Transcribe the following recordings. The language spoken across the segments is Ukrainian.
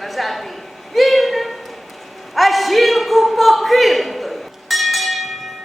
Вважати вільним, а жінку покинутою.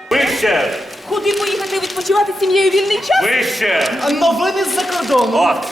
Вище! Куди поїхати відпочивати з сім'єю вільний час? Вище! Новини з-за кордону. От!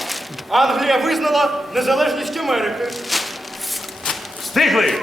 Англія визнала незалежність Америки. Встигли!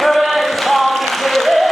Як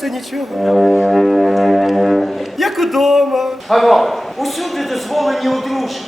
все нічого. Як удома. Пано, усюди дозволені одружки.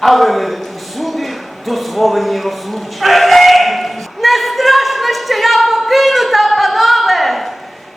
Але не усюди дозволені розлучки. Не страшно, що я покинута, панове!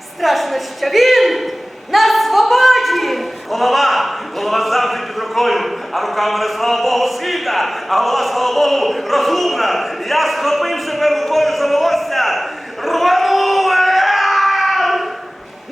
Страшно, що він на свободі! Голова! Голова завжди під рукою, а рука в мене, слава Богу, сильна, а голова, слава Богу, розумна. Я схопив себе рукою за волосся, рванув!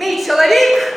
Мій чоловік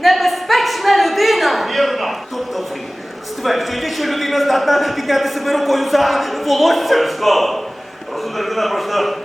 небезпечна людина! Вірно! Тобто ви стверджуєте, що людина здатна підняти себе рукою за волосся? Обов'язково. Розумна людина просто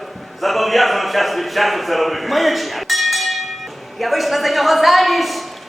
зобов'язана час від часу це робити. Маячня. Я вийшла за нього заміж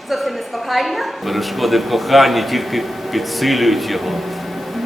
зовсім не з кохання. Перешкоди в коханні тільки підсилюють його.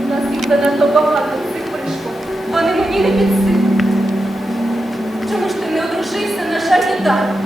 У нас їх занадто багато цих перешкод. Вони мені не під силу. Чому ж ти не одружився на Дар?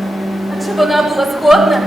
Вона була згодна?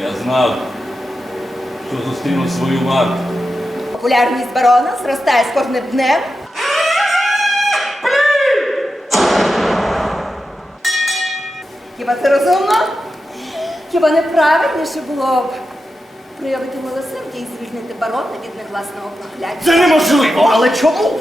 Я знав, що зустріну свою Марту. Популярність барона зростає з кожним днем. Хіба це розумно? Хіба не правильніше було б проявити милосердя і звільнити барона від негласного прокляття? Це неможливо, але чому?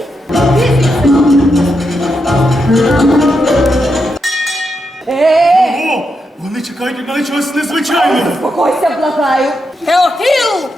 Вони чекають від мене чогось незвичайного. Успокойся, благаю! Теофіл!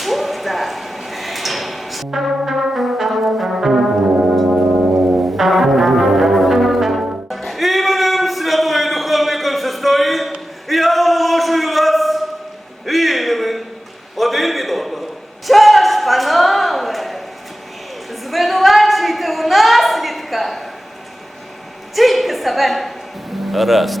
Тільки. Гаразд.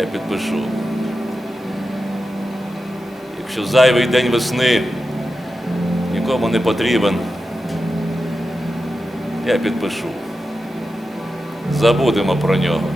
Я підпишу. Якщо зайвий день весни нікому не потрібен, я підпишу. Забудемо про нього.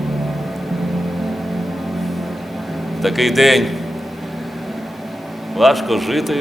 В такий день важко жити,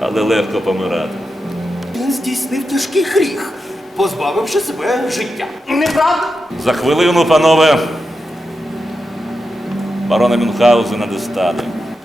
але легко помирати. Він здійснив тяжкий гріх, позбавивши себе життя. Неправда? За хвилину, панове, барона Мюнхгаузена достане.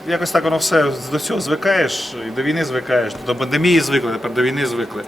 Якось так воно все до цього звикаєш, і до війни звикаєш, до пандемії звикли, тепер до війни звикли.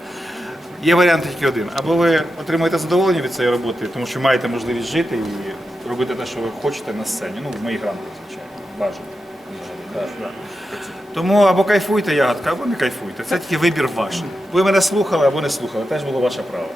Є варіант тільки один. Або ви отримуєте задоволення від цієї роботи, тому що маєте можливість жити і робити те, що ви хочете на сцені. Ну, в моїх рамках, звичайно, бажано. Тому або кайфуйте, ягодка, або не кайфуйте. Це тільки вибір ваш. Ви мене слухали або не слухали, теж було ваше право.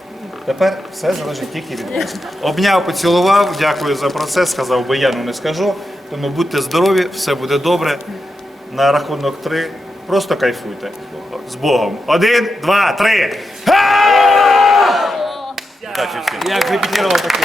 Тепер все залежить тільки від вас. Обняв, поцілував, дякую за процес, сказав би я, ну не скажу. Тому будьте здорові, все буде добре. На рахунок три. Просто кайфуйте. З Богом. Один, два, три. Удачі всім. Як репетував таке.